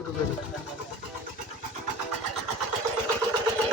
শুরু করে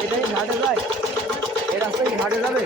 এটাই ঘাটে যায়। এই রাস্তায় ঘাটে যাবে?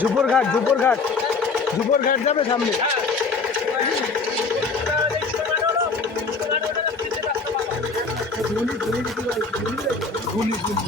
জুপুর ঘাট জুপুর ঘাট। জুপুর ঘাট যাবে সামনে। গুলি গুলি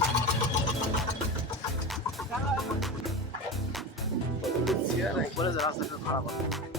বলে রাস্তাটা খারাপ আছে।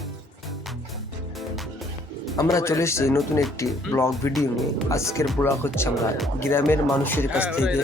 আমরা চলে এসেছি নতুন একটি ব্লগ ভিডিও নিয়ে। আজকের ব্লগ হচ্ছে আমরা গ্রামের মানুষের কাছ থেকে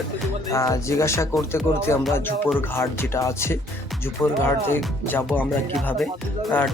জিজ্ঞাসা করতে করতে আমরা ঝুপর ঘাট যেটা আছে, ঝুপর ঘাটে যাব আমরা কীভাবে।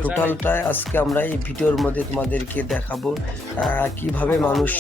টোটালটায় আজকে আমরা এই ভিডিওর মধ্যে তোমাদেরকে দেখাবো কীভাবে মানুষ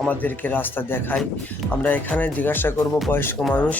আমাদেরকে রাস্তা দেখায়। আমরা এখানে জিজ্ঞাসা করব বয়স্ক মানুষ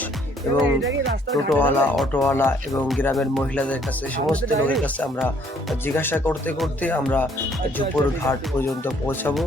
এবং টোটোওয়ালা অটোওয়ালা এবং গ্রামের মহিলাদের কাছে সমস্ত লোকের কাছে আমরা জিজ্ঞাসা করতে করতে আমরা জুপুর ঘাট পর্যন্ত পৌঁছাবো।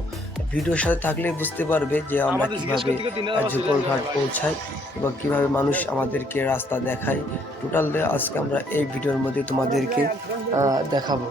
ভিডিওর সাথে থাকলে বুঝতে পারবে যে আমরা কীভাবে জুপুর ঘাট পৌঁছাই এবং কীভাবে মানুষ আমাদেরকে রাস্তা দেখায়। টোটাল আজকে আমরা এই ভিডিওর মধ্যে তোমাদেরকে দেখাবো।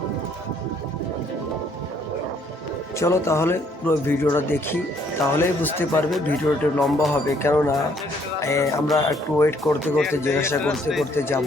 চলো তাহলে পুরো ভিডিওটা দেখি, তাহলেই বুঝতে পারবে ভিডিওটা লম্বা হবে। কেননা আমরা একটু ওয়েট করতে করতে জিজ্ঞাসা করতে করতে যাব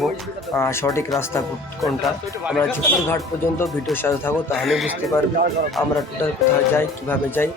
সঠিক রাস্তা কোনটা। আমরা ঘাট পর্যন্ত ভিডিওর সাথে থাকো তাহলে বুঝতে পারবে আমরা টোটাল কোথায় যাই, কীভাবে যাই।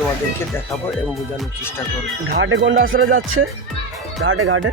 তোমাদেরকে দেখাবো এবং বোঝানোর চেষ্টা করব। ঘাটে কোন রাস্তাটা যাচ্ছে? ঘাটে ঘাটে।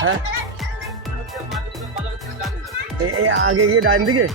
হ্যাঁ। আগে গিয়ে ডাইন দিকে?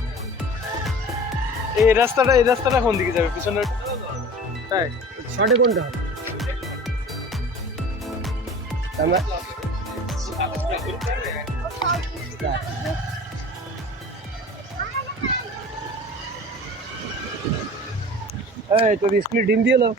এই রাস্তাটা এই রাস্তাটা কোন দিকে যাবে? পিছনে তাই শর্টে কোনটা হবে? আমরা এই তোর স্কুলে ডিম দিয়ে এলো?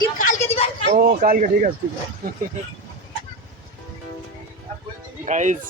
ডিম কালকে দিবেন ও কালকে ঠিক আছে ঠিক আছে। গাইজ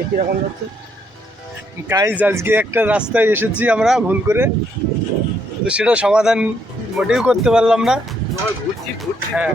এ কীরকম যাচ্ছে। গাইজ আজকে একটা রাস্তায় এসেছি আমরা ভুল করে। তো সেটা সমাধান মোটেও করতে পারলাম না। হ্যাঁ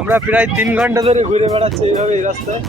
আমরা প্রায় তিন ঘণ্টা ধরে ঘুরে বেড়াচ্ছি এইভাবে এই রাস্তায়।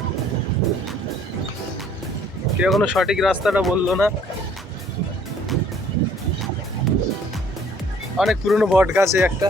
কেউ কোনো সঠিক রাস্তাটা বলল না। অনেক পুরনো বট গাছ একটা।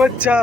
বাচ্চা।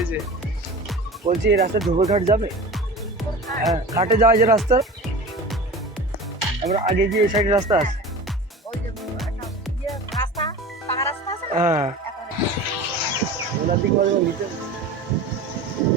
এই যে বলছি এই রাস্তা ঘাট যাবে? হ্যাঁ ঘাটে যাওয়া যে রাস্তা আমরা আগে গিয়ে এই সাইডে রাস্তা আছে। ইয়ে রাস্তা পাকা রাস্তা আছে না? হ্যাঁ।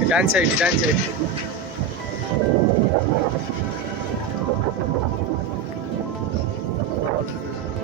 ডান সাইড ডান সাইড।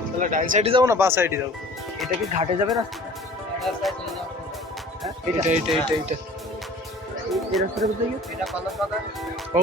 তাহলে ডান সাইডে যাব না বা সাইডে যাব? এটা কি ঘাটে যাবে রাস্তা? হ্যাঁ এটা। এটা এটা এই- এই ও।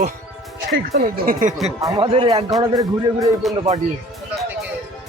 আমাদের এক ঘণ্টা ধরে ঘুরে ঘুরে এই পর্যন্ত পাঠিয়ে।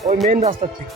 ওই মেন রাস্তার থেকে।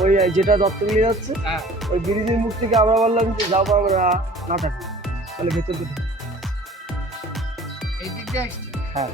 ওই যেটা দত্তগুলি যাচ্ছে ওই ব্রিজের মুখ থেকে আমরা বললাম যে যাব আমরা না থাকি তাহলে ভেতর দিকে হ্যাঁ।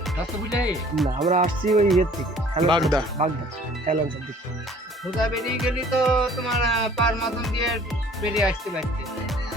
না আমরা আসছি ওই ইয়ের থেকে বাগদা। বাগদা দিক থেকে। বেরিয়ে গেলি তো তোমার পার মাধ্যম দিয়ে বেরিয়ে আসতে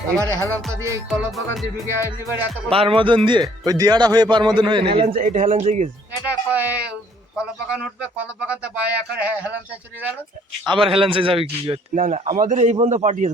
আবার হেলালতা দিয়ে বাগান দিয়ে ঢুকে আসতে এত পার মদন দিয়ে? ওই দিয়াটা হয়ে পার মদন হয়ে নাকি? হেলান্সা এটা হেলান্সে গেছে। এটা বাগান উঠবে কলম বাগানতে বাই আকারে হেলালতায় চলে গেল। আবার হেলান্সে যাবে কি করতে না না আমাদের এই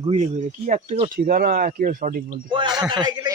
ঘুরে ঘুরে। কি একটা কেউ ঠিকানা কি সঠিক বলতে?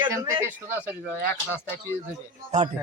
এখান থেকে সোজা চলে যাবে এক রাস্তায় পিস ধরে ঘাটে।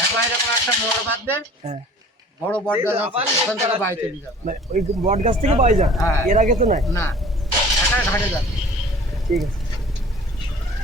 একবার এরকম একটা মোড় বাঁধবে হ্যাঁ। বড় বড় গাছ ওখান থেকে বাই চলে যাবে। ওই বট গাছ থেকে পাই যান হ্যাঁ। এর আগে তো নাই? না একার ঘাটে যাবে। ঠিক আছে।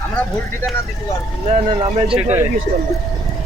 আমরা ভুল ঠিকানা দিতে পারব না না না আমরা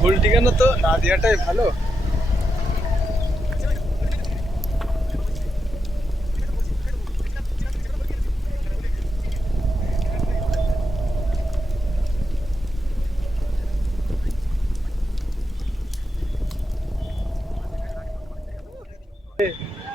ভুল ঠিকানা তো না দেওয়াটাই ভালো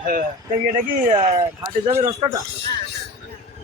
হ্যাঁ তা এটা কি ঘাটে যাবে রাস্তাটা?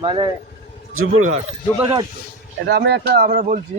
মানে জুপুর ঘাট দুটো ঘাট তো? এটা আমি একটা আমরা বলছি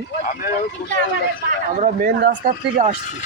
আমরা মেন রাস্তার থেকে আসছি।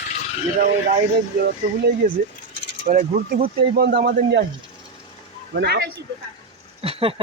যেটা ওই রাইডের দূরত্ব ভুলে গেছে। মানে ঘুরতে ঘুরতে এই পর্যন্ত আমাদের নিয়ে আসবে। মানে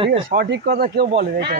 ঠিক আছে সঠিক কথা কেউ বলে না এটা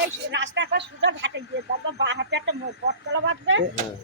এই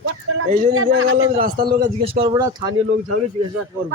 বটতলা এই জন্য দিয়ে দেখা গেল রাস্তার লোকে জিজ্ঞেস করব না স্থানীয় লোক জিজ্ঞাসা করব।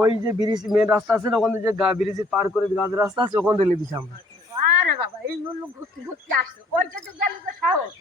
ওই যে ব্রিজ মেন রাস্তা আছে ওখান যে গা ব্রিজ পার করে গাছ রাস্তা আছে ওখান থেকে লেগেছি আমরা। আরে বাবা এই ঘুরতে ঘুরতে আসছে। ওই যে তো সাহস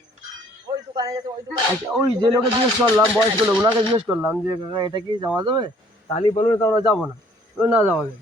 ওই দোকানে যাচ্ছে ওই দোকানে আচ্ছা, ওই যে লোকে জিজ্ঞেস করলাম বয়স্ক লোক ওনাকে জিজ্ঞেস করলাম যে কাকা এটা কি যাওয়া যাবে? তাহলে বলুন তো আমরা যাব না। ও না যাওয়া যাবে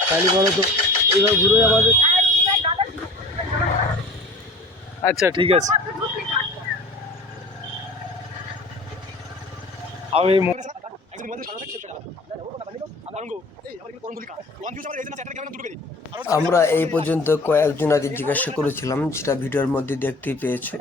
তাহলে বলো তো এইভাবে ঘুরে আমাদের দিদাই দাদা আচ্ছা ঠিক আছে। আমি আমরা এই পর্যন্ত কয়েকজন আগে জিজ্ঞাসা করেছিলাম সেটা ভিডিওর মধ্যে দেখতে পেয়েছে।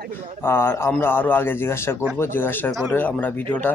আর আমরা আরও আগে জিজ্ঞাসা করব জিজ্ঞাসা করে আমরা ভিডিওটা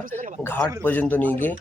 ঘাট পর্যন্ত নিয়ে গিয়ে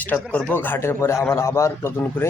স্টার্ট করব। ঘাটের পরে আবার আবার নতুন করে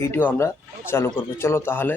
ভিডিও আমরা চালু করব। চলো তাহলে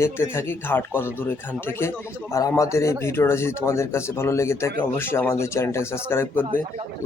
দেখতে থাকি ঘাট কত দূর এখান থেকে। আর আমাদের এই ভিডিওটা যদি তোমাদের কাছে ভালো লেগে থাকে অবশ্যই আমাদের চ্যানেলটাকে সাবস্ক্রাইব করবে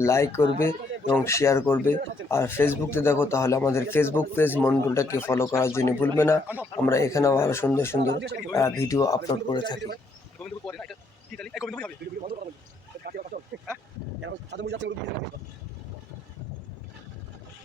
লাইক করবে এবং শেয়ার করবে। আর ফেসবুকতে দেখো তাহলে আমাদের ফেসবুক পেজ মন্ডলটাকে ফলো করার জন্য ভুলবে না। আমরা এখানেও আরও সুন্দর সুন্দর ভিডিও আপলোড করে থাকি।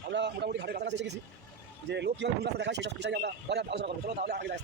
আমরা মোটামুটি ঘাটের কাছাকাছি এসে গেছি যে লোক কীভাবে ভুল দেখায় সেসব বিষয়ে আমরা আলোচনা করব চলো তাহলে আগে যাই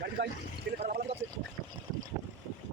গাড়ি গাড়ি তেলে খারাপ ভালো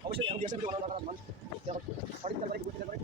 অবশ্যই বানানো দরকার মানুষ সঠিক গাড়ি ঘুরতে পারে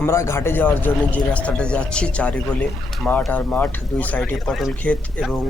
আমরা ঘাটে যাওয়ার জন্য যে রাস্তাটা যাচ্ছি, চারিগোলে মাঠ আর মাঠ, দুই সাইডে পটল ক্ষেত এবং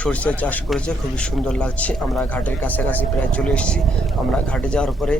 সরষে চাষ করেছে, খুবই সুন্দর লাগছে। আমরা ঘাটের কাছাকাছি প্রায় চলে এসেছি। আমরা ঘাটে যাওয়ার পরে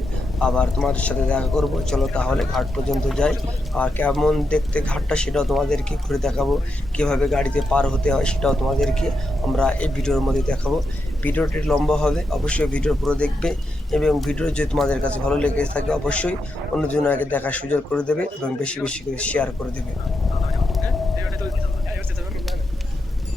আবার তোমাদের সাথে দেখা করব। চলো তাহলে ঘাট পর্যন্ত যাই। আর কেমন দেখতে ঘাটটা সেটাও তোমাদেরকে ঘুরে দেখাবো। কীভাবে গাড়িতে পার হতে হয় সেটাও তোমাদেরকে আমরা এই ভিডিওর মধ্যে দেখাবো। ভিডিওটি লম্বা হবে, অবশ্যই ভিডিও পুরো দেখবে এবং ভিডিও যদি তোমাদের কাছে ভালো লেগে থাকে অবশ্যই অন্যজন আগে দেখার সুযোগ করে দেবে এবং বেশি বেশি করে শেয়ার করে দেবে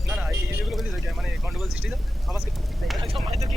না না এই যেগুলো বলছিস মানে গন্ডগোল সৃষ্টি আওয়াজ মাইদের কি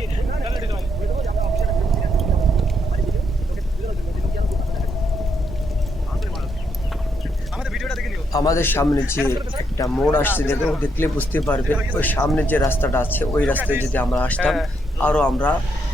আমাদের সামনে যে একটা মোড় আসছে দেখুন দেখলে বুঝতে পারবে ওই সামনে যে রাস্তাটা আছে ওই রাস্তায় যদি আমরা আসতাম আরও আমরা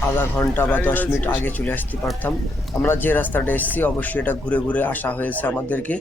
আধা ঘণ্টা বা দশ মিনিট আগে চলে আসতে পারতাম। আমরা যে রাস্তাটা এসেছি অবশ্যই এটা ঘুরে ঘুরে আসা হয়েছে আমাদেরকে।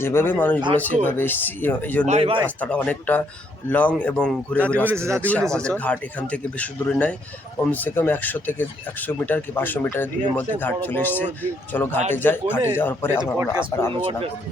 যেভাবে মানুষগুলো সেভাবে এসেছি এই জন্য রাস্তাটা অনেকটা লং এবং ঘুরে ঘুরে আসতে আমাদের ঘাট এখান থেকে বেশি দূরে নাই। কমসে কম একশো থেকে একশো মিটার কি পাঁচশো মিটারের দূরের মধ্যে ঘাট চলে এসছে। চলো ঘাটে যাই ঘাটে যাওয়ার পরে আমরা আবার আলোচনা করব।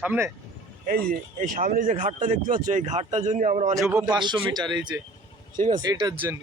সামনে? এই যে এই সামনে যে ঘাটটা দেখতে পাচ্ছ এই ঘাটটা জন্য আমরা অনেক পাঁচশো মিটার এই যে। ঠিক আছে? এইটার জন্য।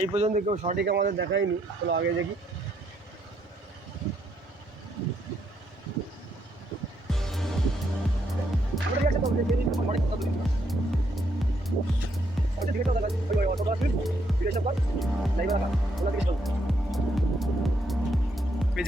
এই পর্যন্ত কেউ সঠিক আমাদের দেখায়নি চলো আগে দেখি।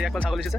একবার ছাগল এসেছে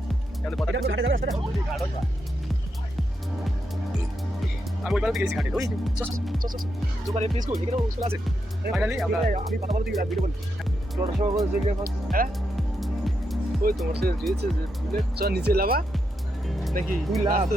আমি ওই পার গেছি ঘাটে। ওই চল চল চল সুপার এমপি স্কুল এখানে স্কুল আছে। ফাইনালি আমরা আমি কথা বলতে গেলাম ভিডিও বলি টোটো করে চলে গেলাম। হ্যাঁ? ওই তোমার সে দিয়েছে যে বুলেট চ নিচে নাকি তুই লাভ।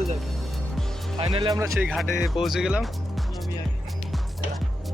ফাইনালি আমরা সেই ঘাটে পৌঁছে গেলাম।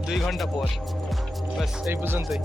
দুই ঘণ্টা পর। ব্যাস এই পর্যন্তই।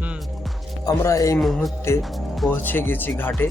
হুম। আমরা এই মুহূর্তে পৌঁছে গেছি ঘাটে।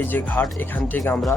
এই যে ঘাট এখান থেকে আমরা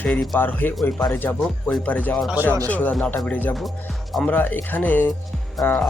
ফেরি পার হয়ে ওই পারে যাব। ওই পারে যাওয়ার পরে আমরা। সোজা নাটাবিড়ে যাব। আমরা এখানে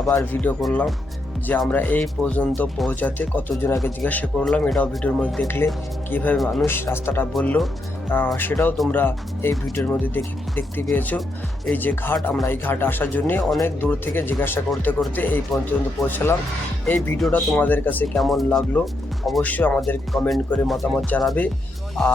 আবার ভিডিও করলাম যে আমরা এই পর্যন্ত পৌঁছাতে কতজন আগে জিজ্ঞাসা করলাম। এটাও ভিডিওর মধ্যে দেখলে কীভাবে মানুষ রাস্তাটা বলল। সেটাও তোমরা এই ভিডিওর মধ্যে দেখে দেখতে পেয়েছ। এই যে ঘাট আমরা এই ঘাট আসার জন্যে অনেক দূর থেকে জিজ্ঞাসা করতে করতে এই পর্যন্ত পৌঁছালাম। এই ভিডিওটা তোমাদের কাছে কেমন লাগল? অবশ্যই আমাদেরকে কমেন্ট করে মতামত জানাবে।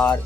আর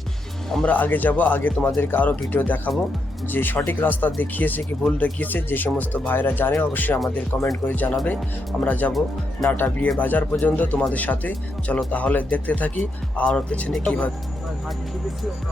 আমরা আগে যাব, আগে তোমাদেরকে আরও ভিডিও দেখাবো যে সঠিক রাস্তা দেখিয়েছে কি ভুল দেখিয়েছে, যে সমস্ত ভাইরা জানে অবশ্যই আমাদের কমেন্ট করে জানাবে। আমরা যাব নাটা বিয়ে বাজার পর্যন্ত তোমাদের সাথে। চলো তাহলে দেখতে থাকি আরও পেছনে কীভাবে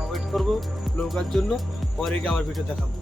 ওয়েট করব নৌকার জন্য, পরে গিয়ে আবার ভিডিও দেখাবো।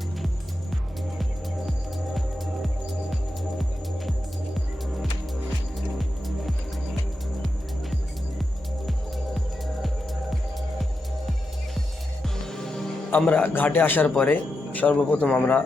আমরা ঘাটে আসার পরে সর্বপ্রথম আমরা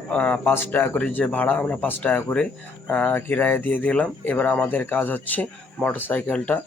পাঁচ টাকা করে যে ভাড়া আমরা পাঁচ টাকা করে কিরায়া দিয়ে দিলাম। এবার আমাদের কাজ হচ্ছে মোটর সাইকেলটা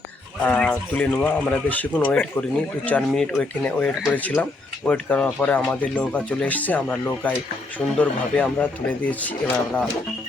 তুলে নেওয়া। আমরা বেশিক্ষণ ওয়েট করিনি, দু চার মিনিট ওইখানে ওয়েট করেছিলাম। ওয়েট করার পরে আমাদের নৌকা চলে এসেছে। আমরা নৌকায় সুন্দরভাবে আমরা তুলে দিয়েছি। এবার আমরা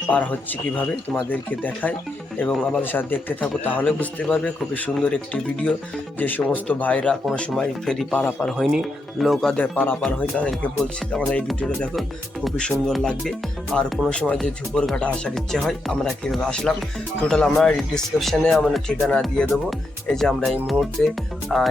পার হচ্ছে কীভাবে তোমাদেরকে দেখাই। এবং আমাদের সাথে দেখতে থাকো, তাহলে বুঝতে পারবে খুবই সুন্দর একটি ভিডিও যে সমস্ত ভাইরা কোনো সময় ফেরি পারাপার হয়নি, নৌকাতে পারাপার হয় তাদেরকে বলছি আমাদের এই ভিডিওটা দেখো, খুবই সুন্দর লাগবে। আর কোনো সময় যে ঝুপরঘাটা আসার ইচ্ছে হয়, আমরা কীভাবে আসলাম? টোটাল আমরা ডিসক্রিপশানে আমরা ঠিকানা দিয়ে দেবো। এই যে আমরা এই মুহূর্তে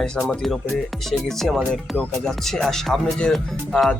ইসলামতির ওপরে এসে গেছি, আমাদের নৌকা যাচ্ছে। আর সামনে যে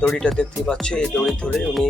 দড়িটা দেখতে পাচ্ছ, এই দড়ি ধরে উনি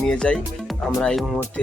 নিয়ে যাই। আমরা এই মুহূর্তে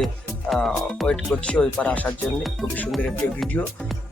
ওয়েট করছি ওই পার আসার জন্য। খুবই সুন্দর একটি ভিডিও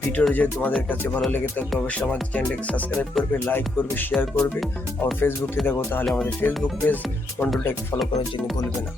ভিডিওটা যদি তোমাদের কাছে ভালো লেগে থাকে, অবশ্যই আমাদের চ্যানেলকে সাবস্ক্রাইব করবে লাইক করবে শেয়ার করবে। আর ফেসবুকে দেখো তাহলে আমাদের ফেসবুক পেজ মন্ডলটাকে ফলো করার জন্য ভুলবে না।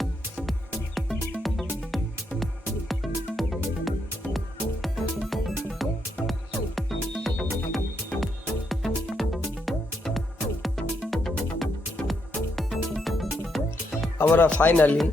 আমরা ফাইনালি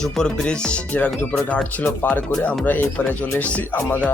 জুপর ব্রিজ, যেটা জুপর ঘাট ছিল, পার করে আমরা এই পারে চলে এসেছি। আমরা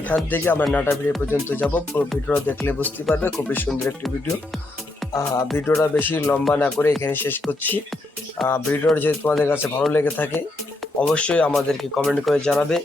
এখান থেকে আমরা নাটা ব্রিজ পর্যন্ত যাব। পুরো ভিডিওটা দেখলে বুঝতে পারবে, খুবই সুন্দর একটি ভিডিও। ভিডিওটা বেশি লম্বা না করে এখানে শেষ করছি। ভিডিওটা যদি তোমাদের কাছে ভালো লেগে থাকে, অবশ্যই আমাদেরকে কমেন্ট করে জানাবে।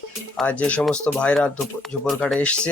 আর যে সমস্ত ভাইরা জুপর ঘাটে এসছে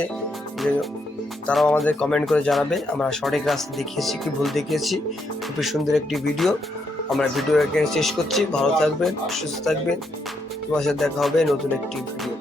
তারাও আমাদের কমেন্ট করে জানাবে। আমরা সঠিক রাস্তা দেখিয়েছি কি ভুল দেখিয়েছি। খুবই সুন্দর একটি ভিডিও। আমরা ভিডিও এখানে শেষ করছি। ভালো থাকবেন, সুস্থ থাকবেন। তোমার সাথে দেখা হবে নতুন একটি video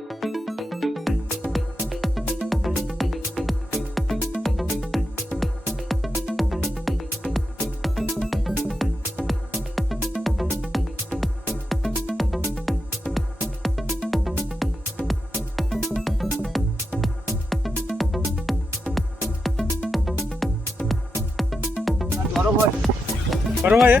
Parang kaya?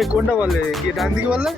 এই কোনটা বলে? গিয়ে ডান দিকে বললে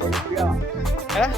হ্যাঁ?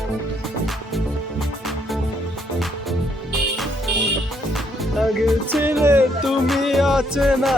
আগে ছিলে তুমি আছে না।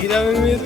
গ্রামের